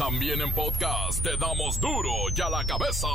También en podcast te damos duro y a la cabeza.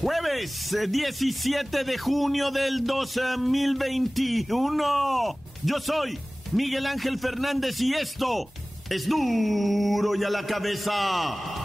Jueves 17 de junio del 2021. Yo soy Miguel Ángel Fernández y esto es duro y a la cabeza.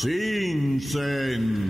Sin censura.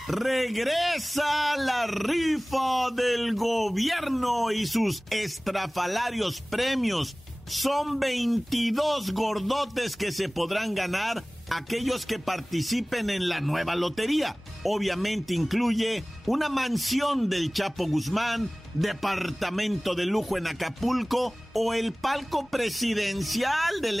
Regresa la rifa del gobierno y sus estrafalarios premios. Son 22 gordotes que se podrán ganar aquellos que participen en la nueva lotería. Obviamente incluye una mansión del Chapo Guzmán, departamento de lujo en Acapulco o el palco presidencial del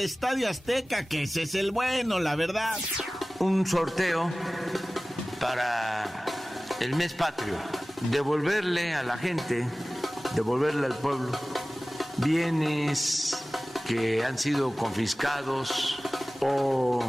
Estadio Azteca, que ese es el bueno, la verdad. Un sorteo para el mes patrio, devolverle a la gente, devolverle al pueblo bienes que han sido confiscados o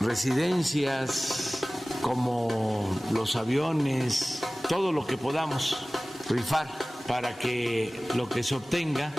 residencias como los aviones, todo lo que podamos rifar para que lo que se obtenga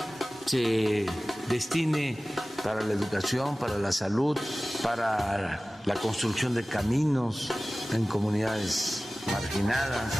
se destine para la educación, para la salud, para la construcción de caminos en comunidades marginadas.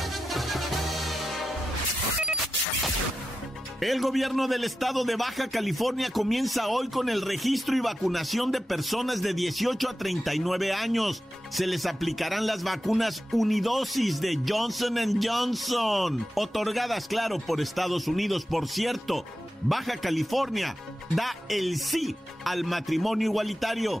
El gobierno del estado de Baja California comienza hoy con el registro y vacunación de personas de 18 a 39 años. Se les aplicarán las vacunas unidosis de Johnson Johnson, otorgadas, claro, por Estados Unidos. Por cierto, Baja California da el sí al matrimonio igualitario.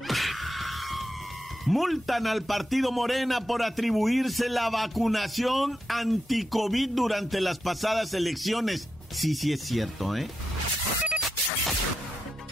Multan al partido Morena por atribuirse la vacunación anti-COVID durante las pasadas elecciones. Sí, sí es cierto, ¿eh?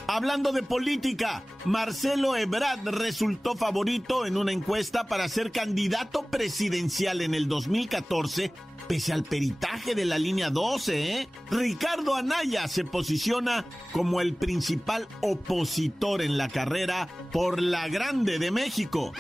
Hablando de política, Marcelo Ebrard resultó favorito en una encuesta para ser candidato presidencial en el 2014, pese al peritaje de la línea 12, ¿eh? Ricardo Anaya se posiciona como el principal opositor en la carrera por la Grande de México.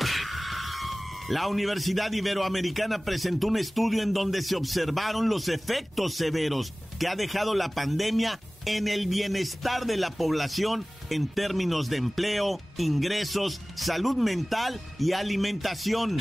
La Universidad Iberoamericana presentó un estudio en donde se observaron los efectos severos que ha dejado la pandemia en el bienestar de la población en términos de empleo, ingresos, salud mental y alimentación.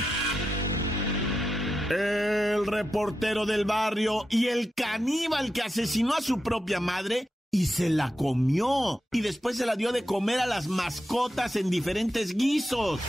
El reportero del barrio y el caníbal que asesinó a su propia madre y se la comió. Y después se la dio de comer a las mascotas en diferentes guisos.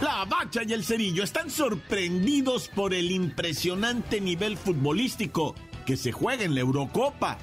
La Bacha y el Cerillo están sorprendidos por el impresionante nivel futbolístico que se juega en la Eurocopa.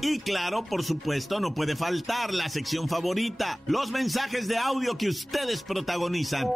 Y claro, por supuesto, no puede faltar la sección favorita, los mensajes de audio que ustedes protagonizan.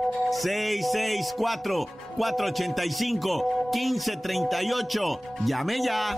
664-485-1538. Llame ya.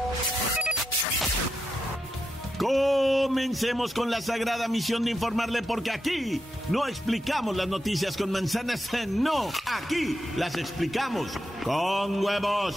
Comencemos con la sagrada misión de informarle porque aquí no explicamos las noticias con manzanas, no, aquí las explicamos con huevos.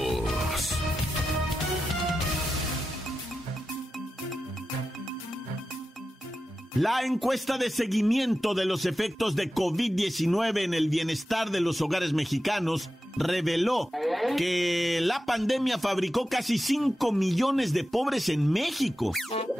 La encuesta de seguimiento de los efectos de COVID-19 en el bienestar de los hogares mexicanos reveló que la pandemia fabricó casi 5 millones de pobres en México.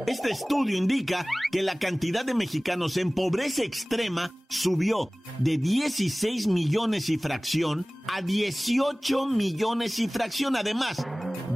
Este estudio indica que la cantidad de mexicanos en pobreza extrema subió de 16 millones y fracción a 18 millones y fracción. Además,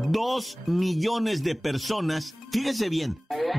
2 millones de personas, fíjese bien,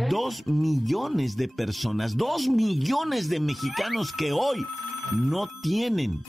2 millones de personas, 2 millones de mexicanos que hoy no tienen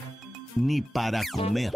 ni para comer.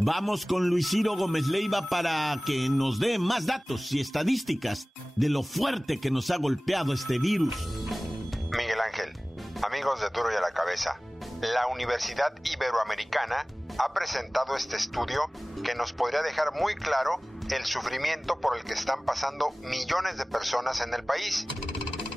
Vamos con Luis Ciro Gómez Leiva para que nos dé más datos y estadísticas de lo fuerte que nos ha golpeado este virus. Miguel Ángel, Amigos de Duro y a la Cabeza, la Universidad Iberoamericana ha presentado este estudio que nos podría dejar muy claro el sufrimiento por el que están pasando millones de personas en el país,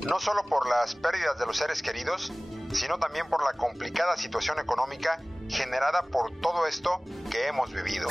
no solo por las pérdidas de los seres queridos, sino también por la complicada situación económica generada por todo esto que hemos vivido.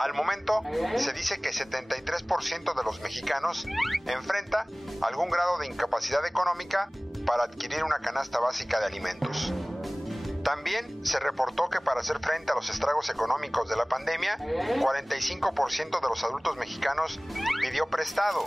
Al momento, se dice que 73% de los mexicanos enfrenta algún grado de incapacidad económica para adquirir una canasta básica de alimentos. También se reportó que para hacer frente a los estragos económicos de la pandemia, 45% de los adultos mexicanos pidió prestado,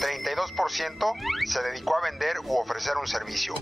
32% se dedicó a vender u ofrecer un servicio,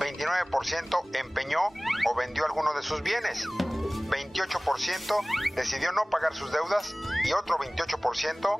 29% empeñó o vendió alguno de sus bienes, 28% decidió no pagar sus deudas y otro 28%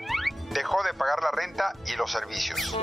dejó de pagar la renta y los servicios.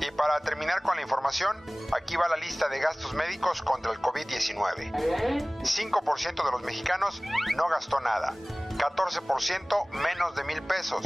Y para terminar con la información, aquí va la lista de gastos médicos contra el COVID-19. 5% de los mexicanos no gastó nada, 14% menos de mil pesos,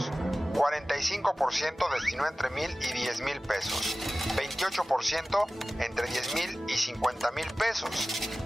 45% destinó entre mil y 10 mil pesos, 28% entre 10 mil y 50 mil pesos,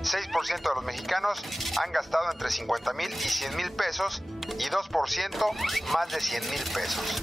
6% de los mexicanos han gastado entre 50 mil y 100 mil pesos y 2% más de 100 mil pesos.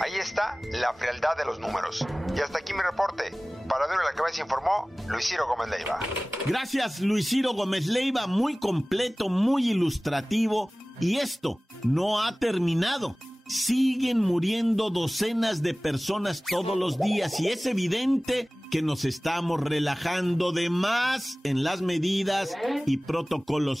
Ahí está la frialdad de los números. Y hasta aquí mi reporte. Para Duro la Cabeza informó Luis Ciro Gómez Leiva. Gracias Luis Ciro Gómez Leiva, muy completo, muy ilustrativo. Y esto no ha terminado. Siguen muriendo docenas de personas todos los días y es evidente que nos estamos relajando de más en las medidas y protocolos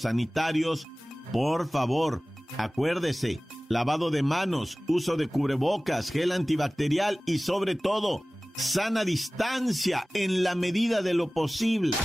sanitarios. Por favor, acuérdese, lavado de manos, uso de cubrebocas, gel antibacterial y sobre todo, sana distancia en la medida de lo posible.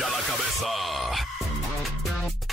Ya la cabeza.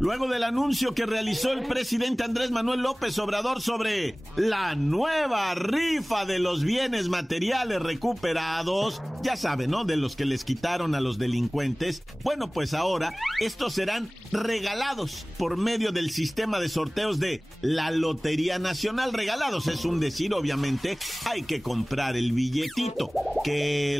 Luego del anuncio que realizó el presidente Andrés Manuel López Obrador sobre la nueva rifa de los bienes materiales recuperados, ya saben, ¿no? De los que les quitaron a los delincuentes. Bueno, pues ahora estos serán regalados por medio del sistema de sorteos de la Lotería Nacional. Regalados es un decir, obviamente, hay que comprar el billetito, que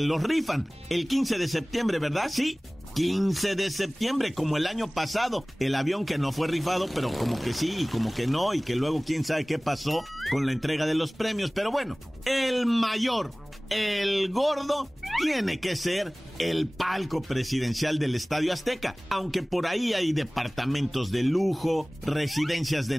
los rifan el 15 de septiembre, ¿verdad? Sí, 15 de septiembre, como el año pasado. El avión que no fue rifado, pero como que sí y como que no, y que luego quién sabe qué pasó con la entrega de los premios. Pero bueno, el mayor, el gordo, tiene que ser el palco presidencial del Estadio Azteca, aunque por ahí hay departamentos de lujo, residencias de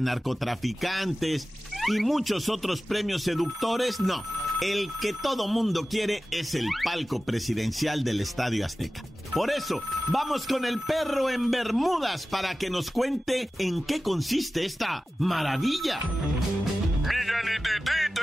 narcotraficantes y muchos otros premios seductores, no. El que todo mundo quiere es el palco presidencial del Estadio Azteca. Por eso, vamos con el perro en Bermudas para que nos cuente en qué consiste esta maravilla. Miguelititite,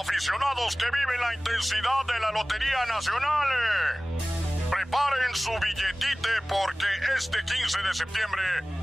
aficionados que viven la intensidad de la Lotería Nacional, eh. preparen su billetite porque este 15 de septiembre,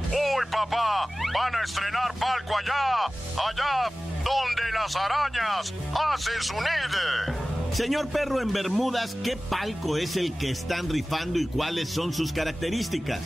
hoy papá, van a estrenar palco allá, allá donde las arañas hacen su nido. Señor Perro en Bermudas, ¿qué palco es el que están rifando y cuáles son sus características?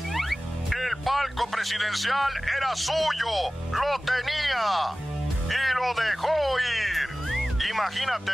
El palco presidencial era suyo, lo tenía y lo dejó ir. Imagínate,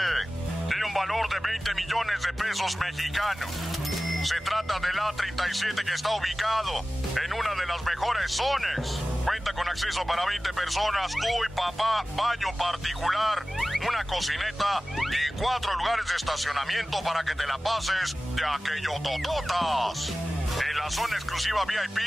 tiene un valor de 20 millones de pesos mexicanos. Se trata del A37 que está ubicado en una de las mejores zonas. Cuenta con acceso para 20 personas, uy papá, baño particular, una cocineta y cuatro lugares de estacionamiento para que te la pases de aquello tototas. En la zona exclusiva VIP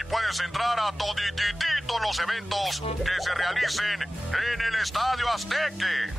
y puedes entrar a todititito los eventos que se realicen en el Estadio Azteque.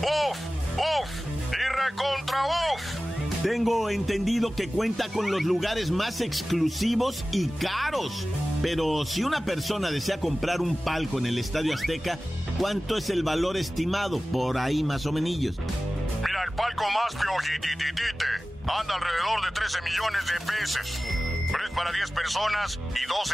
Uf, uf y recontra uf. Tengo entendido que cuenta con los lugares más exclusivos y caros. Pero si una persona desea comprar un palco en el Estadio Azteca, ¿cuánto es el valor estimado? Por ahí más o menos. Mira, el palco más piojitititite anda alrededor de 13 millones de pesos. Pero es para 10 personas y dos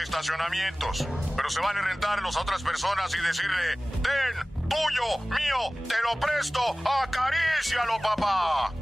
estacionamientos. Pero se van a rentar las otras personas y decirle, ten, tuyo, mío, te lo presto, acarícialo, papá.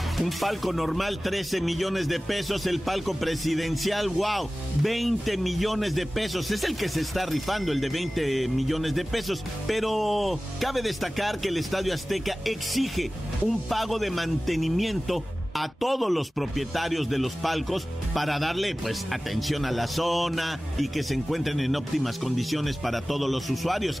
Un palco normal, 13 millones de pesos. El palco presidencial, wow, 20 millones de pesos. Es el que se está rifando, el de 20 millones de pesos. Pero cabe destacar que el Estadio Azteca exige un pago de mantenimiento a todos los propietarios de los palcos para darle pues atención a la zona y que se encuentren en óptimas condiciones para todos los usuarios.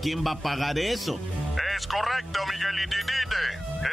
¿Quién va a pagar eso? Es correcto, Miguelititite.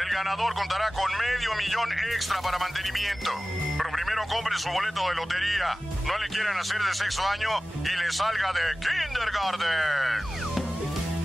El ganador contará con medio millón extra para mantenimiento. Pero primero compre su boleto de lotería. No le quieran hacer de sexto año y le salga de kindergarten.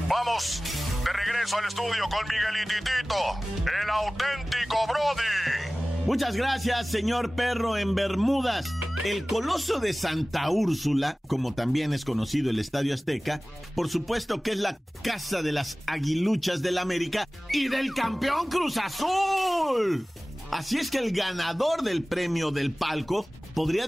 Vamos de regreso al estudio con Miguel y Titito, el auténtico Brody. Muchas gracias, señor perro en Bermudas. El Coloso de Santa Úrsula, como también es conocido el Estadio Azteca, por supuesto que es la casa de las aguiluchas del América y del campeón Cruz Azul. Así es que el ganador del premio del palco podría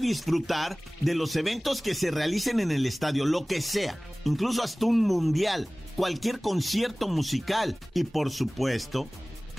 disfrutar de los eventos que se realicen en el estadio, lo que sea, incluso hasta un mundial cualquier concierto musical. Y por supuesto,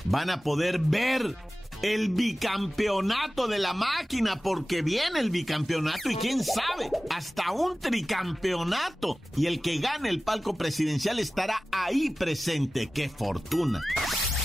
van a poder ver el bicampeonato de la máquina, porque viene el bicampeonato y quién sabe, hasta un tricampeonato. Y el que gane el palco presidencial estará ahí presente. ¡Qué fortuna!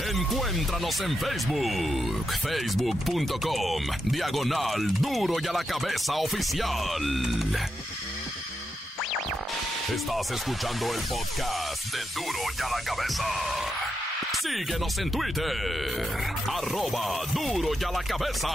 Encuéntranos en Facebook, facebook.com, diagonal duro y a la cabeza oficial. Estás escuchando el podcast de Duro y a la Cabeza. Síguenos en Twitter. Arroba Duro y a la Cabeza.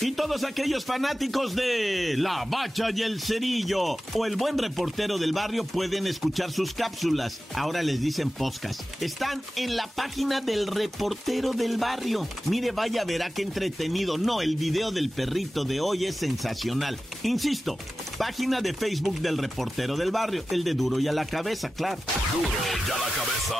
Y todos aquellos fanáticos de La Bacha y el Cerillo o el buen reportero del barrio pueden escuchar sus cápsulas. Ahora les dicen podcast. Están en la página del reportero del barrio. Mire, vaya, verá qué entretenido. No, el video del perrito de hoy es sensacional. Insisto, página de Facebook del reportero del barrio, el de Duro y a la cabeza, claro. Duro y a la cabeza.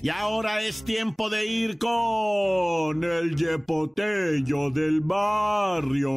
Y ahora es tiempo de ir con el yepotello del barrio.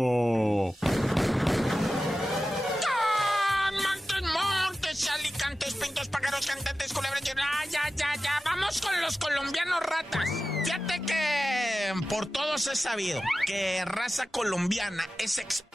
Montes, montes, alicantes, pintos, pájaros, cantantes, culebras, ya, ya, ya, ya, vamos con los colombianos ratas. Fíjate que por todos he sabido que raza colombiana es experta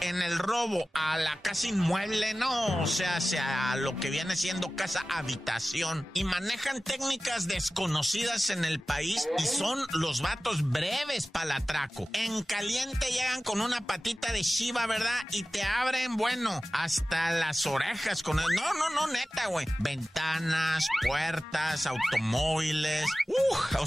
en el robo a la casa inmueble, no, o sea, sea lo que viene siendo casa habitación y manejan técnicas desconocidas en el país y son los vatos breves para el atraco. En caliente llegan con una patita de shiva, ¿verdad? Y te abren, bueno, hasta las orejas con el... No, no, no, neta, güey. Ventanas, puertas, automóviles. Uf, o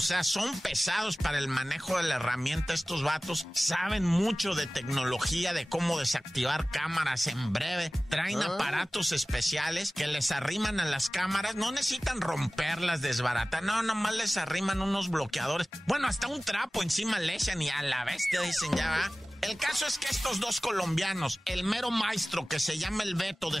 sea, son pesados para el manejo de la herramienta. Estos vatos saben mucho de tecnología, de cómo desactivar cámaras en breve. Traen aparatos especiales que les arriman a las cámaras. No necesitan romperlas, desbaratar. No, nomás les arriman unos bloqueadores. Bueno, hasta un trapo encima le echan y a la vez te dicen ya va. El caso es que estos dos colombianos, el mero maestro que se llama el Beto de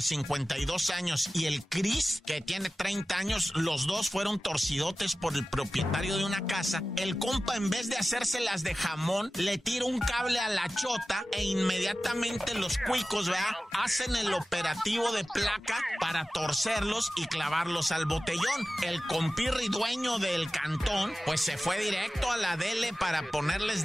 52 años y el Cris que tiene 30 años, los dos fueron torcidotes por el propietario de una casa. El compa en vez de hacérselas de jamón, le tira un cable a la chota e inmediatamente los cuicos, ¿verdad? Hacen el operativo de placa para torcerlos y clavarlos al botellón. El compirri dueño del cantón, pues se fue directo a la dele para ponerles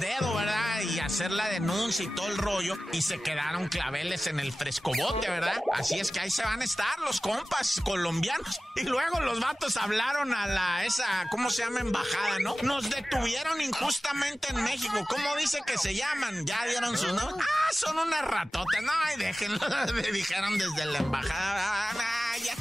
dedo, ¿verdad? Y hacer la denuncia y todo el rollo y se quedaron claveles en el frescobote, ¿verdad? Así es que ahí se van a estar los compas colombianos. Y luego los vatos hablaron a la, esa, ¿cómo se llama? Embajada, ¿no? Nos detuvieron injustamente en México. ¿Cómo dice que se llaman? Ya dieron sus nombres. Ah, son una ratota. No, ay, déjenlo. Me dijeron desde la embajada. Ah, ya.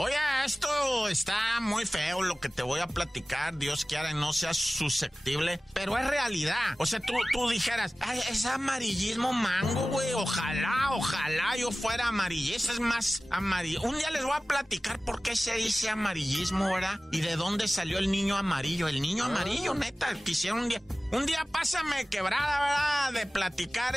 Oye, esto está muy feo lo que te voy a platicar. Dios quiera no seas susceptible, pero es realidad. O sea, tú, tú dijeras, ay, es amarillismo mango, güey. Ojalá, ojalá yo fuera amarillista. Es más amarillo. Un día les voy a platicar por qué se dice amarillismo, ¿verdad? Y de dónde salió el niño amarillo. El niño amarillo, neta, quisiera un día. Un día pásame quebrada, ¿verdad? De platicar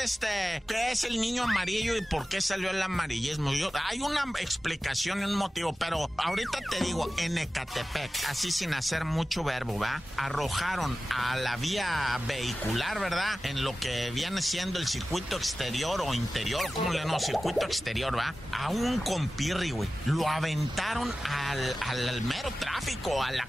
este, qué es el niño amarillo y por qué salió el amarillismo. Yo, hay una explicación y un motivo, pero ahorita te digo, en Ecatepec, así sin hacer mucho verbo, ¿verdad? Arrojaron a la vía vehicular, ¿verdad? En lo que viene siendo el circuito exterior o interior, ¿cómo le no? Circuito exterior, ¿va? A un compirri, güey. Lo aventaron al, al, mero tráfico, a la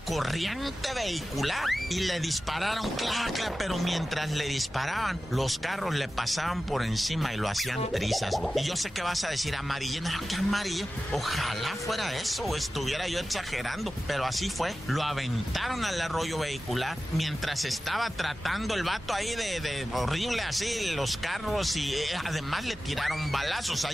corriente vehicular y le dispararon, clac, clac pero mientras le disparaban, los carros le pasaban por encima y lo hacían trizas, Y yo sé que vas a decir amarillo, no, qué amarillo. Ojalá fuera eso, o estuviera yo exagerando, pero así fue. Lo aventaron al arroyo vehicular mientras estaba tratando el vato ahí de, de horrible así, los carros y eh, además le tiraron balazos. Ahí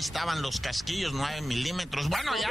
estaban los casquillos 9 milímetros. Bueno, ya.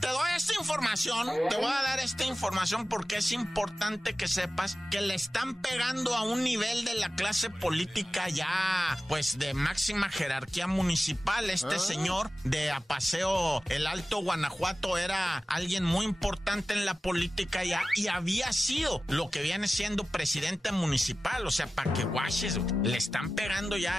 Te doy esta información, te voy a dar esta información porque es importante que sepas que le están pegando a un nivel de la clase política ya, pues de máxima jerarquía municipal. Este ah. señor de Apaseo, el Alto Guanajuato, era alguien muy importante en la política ya y había sido lo que viene siendo presidente municipal. O sea, para que guaches, le están pegando ya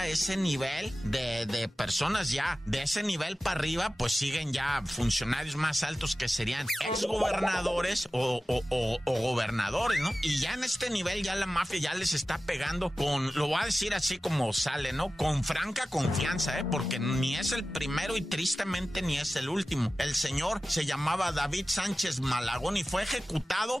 a ese nivel de, de personas ya, de ese nivel para arriba, pues siguen ya funcionarios más altos que serían exgobernadores o, o, gobernadores, ¿no? Y ya en este nivel ya la mafia ya les está pegando con, lo voy a decir así como sale, ¿no? Con franca confianza, ¿eh? Porque ni es el primero y tristemente ni es el último. El señor se llamaba David Sánchez Malagón y fue ejecutado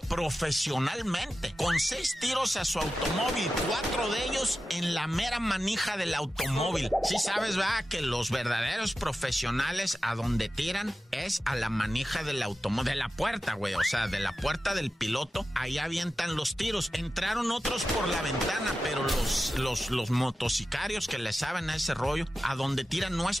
profesionalmente con seis tiros a su automóvil, cuatro de ellos en la mera manija del automóvil. Si sabes, va, que los verdaderos profesionales a donde tiran es a la manija del automóvil, de la puerta, güey, o sea, de la puerta del piloto, ahí avientan los tiros. Entraron otros por la ventana, pero los, los, los motocicarios que le saben a ese rollo, a donde tiran no es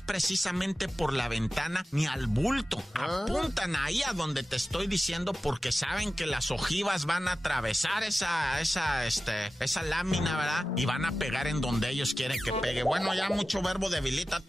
precisamente por la ventana ni al bulto. Ah. Apuntan ahí a donde te estoy diciendo porque saben que las ojivas van a atravesar esa, esa, este, esa lámina, ¿verdad? Y van a pegar en donde ellos quieren que pegue. Bueno, ya mucho verbo debilita.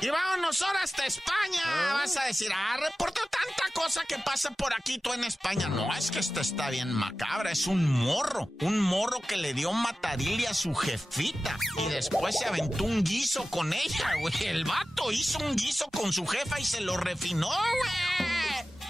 Y vámonos ahora hasta España. Ah. Vas a decir, ah, reportó tanta cosa que pasa por aquí tú en España. No, es que esto está bien macabra. Es un morro. Un morro que le dio matarile a su jefita. Y después se aventó un guiso con ella, güey. El vato hizo un guiso con su jefa y se lo refinó, güey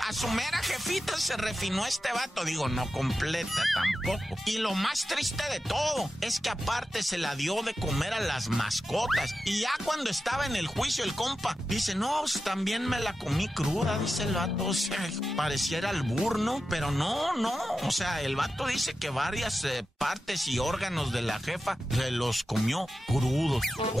a su mera jefita se refinó este vato. Digo, no completa tampoco. Y lo más triste de todo es que aparte se la dio de comer a las mascotas. Y ya cuando estaba en el juicio el compa dice, no, pues, también me la comí cruda, dice el vato. O sea, pareciera el burno, pero no, no. O sea, el vato dice que varias eh, partes y órganos de la jefa se los comió crudos. O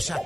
sea,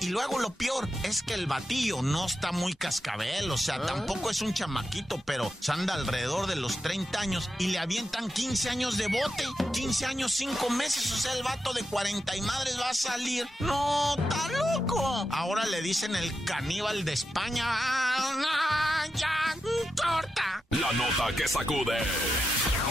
y, luego lo peor es que el batillo no está muy cascabel. O sea, tampoco es un chamaquito pero anda alrededor de los 30 años y le avientan 15 años de bote. 15 años, 5 meses. O sea, el vato de 40 y madres va a salir. No, está loco. Ahora le dicen el caníbal de España. Ah, ya, torta. La nota que sacude.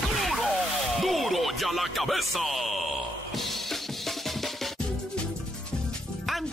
¡Duro! ¡Duro ya la cabeza!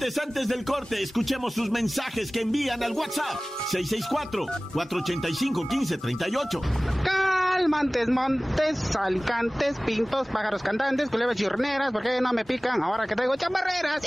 Antes, antes del corte, escuchemos sus mensajes que envían al WhatsApp 664-485-1538. Calmantes, montes, alicantes, pintos, pájaros cantantes, culebras chirneras, ¿por qué no me pican ahora que traigo chamarreras?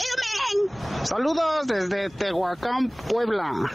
Saludos desde Tehuacán, Puebla.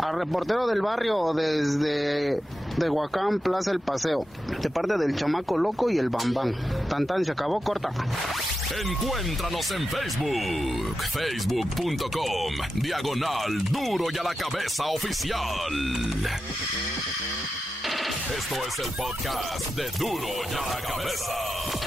Al reportero del barrio desde Tehuacán, Plaza El Paseo. De parte del chamaco loco y el bambán. Tan se acabó corta. Encuéntranos en Facebook, facebook.com, diagonal duro y a la cabeza oficial. Esto es el podcast de duro y a la cabeza.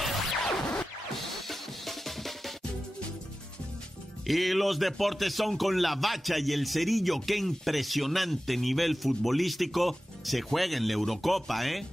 Y los deportes son con la bacha y el cerillo. Qué impresionante nivel futbolístico se juega en la Eurocopa, ¿eh?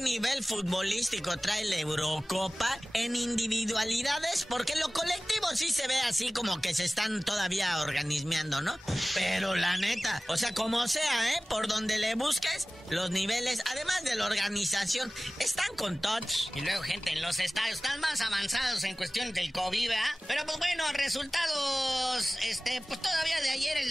Nivel futbolístico trae la Eurocopa en individualidades, porque lo colectivo sí se ve así como que se están todavía organismeando, ¿no? Pero la neta, o sea, como sea, ¿eh? Por donde le busques, los niveles, además de la organización, están con touch. Y luego, gente, en los estadios están más avanzados en cuestión del COVID, ¿verdad? Pero pues bueno, resultados, este, pues todavía de ayer en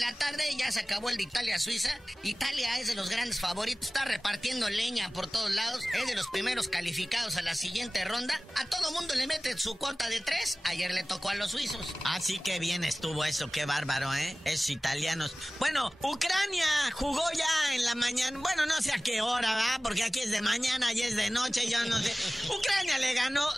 la tarde ya se acabó el de Italia-Suiza. Italia es de los grandes favoritos, está repartiendo leña por todos lados, es de los primeros calificados a la siguiente ronda. A todo mundo le mete su cuota de tres. Ayer le tocó a los suizos. Así que bien estuvo eso, qué bárbaro, ¿eh? Esos italianos. Bueno, Ucrania jugó ya en la mañana. Bueno, no sé a qué hora, ¿verdad? Porque aquí es de mañana y es de noche, yo no sé. Ucrania le ganó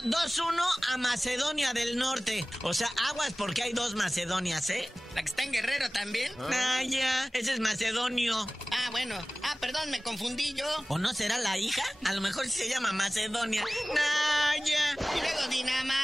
2-1 a Macedonia del Norte. O sea, aguas porque hay dos Macedonias, ¿eh? La que está en Guerrero también. Ah, ya. Ese es macedonio. Ah, bueno. Ah, perdón, me confundí yo. ¿O no será la hija? A lo mejor se llama Macedonia. Naya. Y luego Dinamarca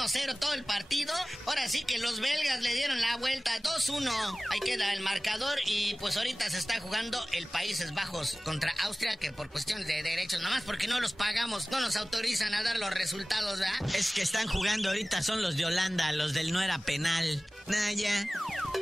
1-0 todo el partido. Ahora sí que los belgas le dieron la vuelta 2-1. Ahí queda el marcador y pues ahorita se está jugando el Países Bajos contra Austria que por cuestiones de derechos, nomás porque no los pagamos, no nos autorizan a dar los resultados, ¿verdad? Es que están jugando ahorita son los de Holanda, los del no era penal. Naya.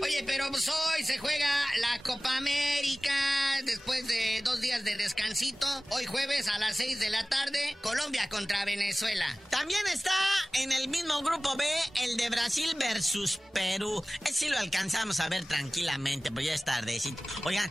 Oye, pero pues hoy se juega la Copa América después de dos días de descansito. Hoy jueves a las 6 de la tarde, Colombia contra Venezuela. También está en el mismo grupo B el de Brasil versus Perú. Sí lo alcanzamos a ver tranquilamente, pues ya es tardecito. Oigan,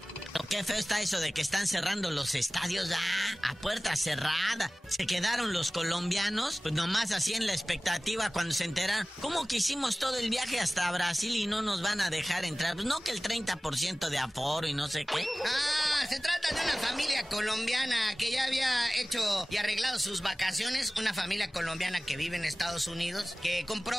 qué feo está eso de que están cerrando los estadios ah, a puerta cerrada. Se quedaron los colombianos, pues nomás así en la expectativa cuando se enteraron. ¿Cómo que hicimos todo el viaje hasta Brasil y no nos van a dejar entrar? Pues no que el 30% de aforo y no sé qué. Ah, se trata de una familia colombiana que ya había hecho y arreglado sus vacaciones. Una familia colombiana que vive en Estados Unidos, que compró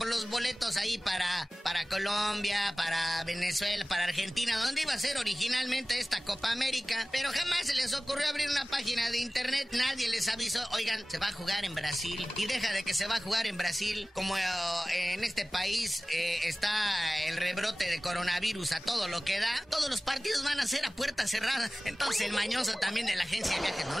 los boletos ahí para, para Colombia, para Venezuela, para Argentina, donde iba a ser originalmente esta Copa América. Pero jamás se les ocurrió abrir una página de internet. Nadie les avisó, oigan, se va a jugar en Brasil. Y deja de que se va a jugar en Brasil, como eh, en este país eh, está el rebrote de coronavirus a todo lo que da. Todos los partidos van a ser a puerta cerrada. Entonces el mañoso también de la agencia de viajes, no,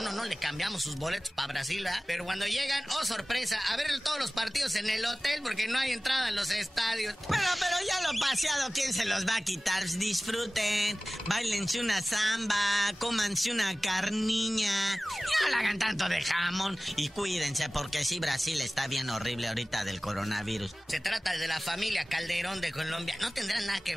no, no, le cambiamos sus boletos para Brasil, ¿verdad? Pero cuando llegan, oh sorpresa, a ver todos los partidos en el hotel porque no hay entrada en los estadios. Bueno, pero ya lo paseado, ¿quién se los va a quitar? Disfruten, bailense una zamba, cómanse una carniña. Y no la hagan tanto de jamón. Y cuídense, porque sí, Brasil está bien horrible ahorita del coronavirus. Se trata de la familia Calderón de Colombia. No tendrán nada que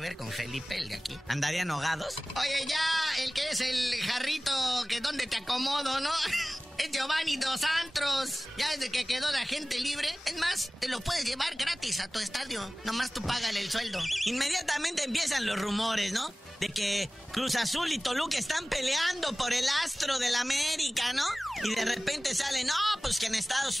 ver con Felipe, el de aquí. ¿Andarían ahogados? Oye, ya, el que es el jarrito, que donde te acomodo, ¿no? Es Giovanni Dos Antros. Ya desde que quedó la gente libre. Es más, te lo puedes llevar gratis a tu estadio. Nomás tú págale el sueldo. Inmediatamente empiezan los rumores, ¿no? De que Cruz Azul y Toluca están peleando por el astro del América, ¿no? Y de repente sale, no, pues que en Estados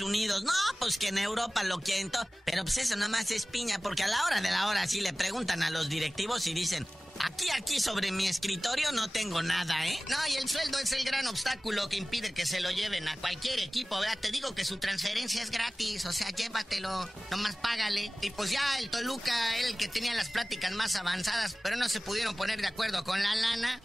Unidos, no, pues que en Europa lo quieren Pero pues eso nada más es piña, porque a la hora de la hora sí le preguntan a los directivos y dicen, Aquí, aquí sobre mi escritorio no tengo nada, ¿eh? No, y el sueldo es el gran obstáculo que impide que se lo lleven a cualquier equipo, ¿verdad? Te digo que su transferencia es gratis, o sea, llévatelo, nomás págale. Y pues ya el Toluca era el que tenía las pláticas más avanzadas, pero no se pudieron poner de acuerdo con la lana.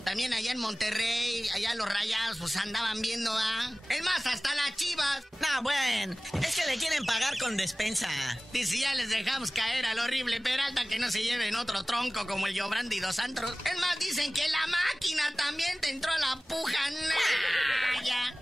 También allá en Monterrey, allá los rayados, pues andaban viendo, ¿ah? Es más, hasta las chivas. No, bueno, es que le quieren pagar con despensa. Dice, ya les dejamos caer al horrible Peralta que no se lleven otro tronco como el Yobrandi dos es más, dicen que la máquina también te entró a la puja.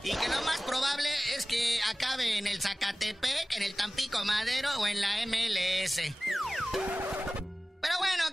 Y que lo más probable es que acabe en el Zacatepec, en el Tampico Madero o en la MLS. Pero bueno,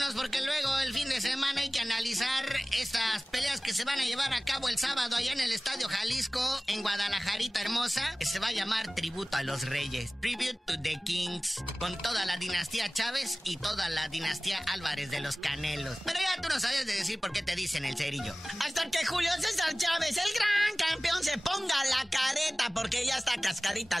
porque luego el fin de semana hay que analizar estas peleas que se van a llevar a cabo el sábado allá en el Estadio Jalisco, en Guadalajarita hermosa, que se va a llamar Tributo a los Reyes, Tribute to the Kings, con toda la dinastía Chávez y toda la dinastía Álvarez de los Canelos. Pero ya tú no sabes de decir por qué te dicen el cerillo. Hasta que Julio César Chávez, el gran campeón, se ponga la careta porque ya está cascarita,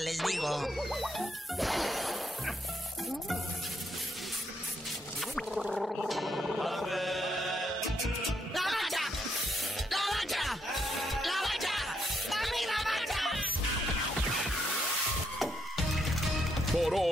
les digo.